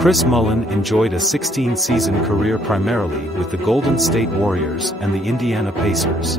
Chris Mullin enjoyed a 16-season career primarily with the Golden State Warriors and the Indiana Pacers.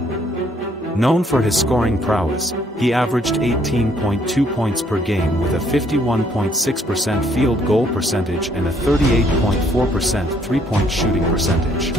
Known for his scoring prowess, he averaged 18.2 points per game with a 51.6% field goal percentage and a 38.4% three-point shooting percentage.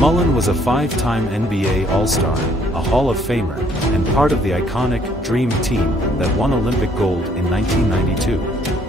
Mullin was a five-time NBA All-Star, a Hall of Famer, and part of the iconic Dream Team that won Olympic gold in 1992.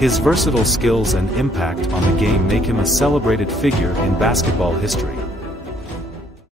His versatile skills and impact on the game make him a celebrated figure in basketball history.